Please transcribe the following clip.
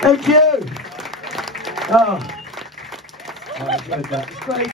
Thank you. Oh, oh I enjoyed that. It's great.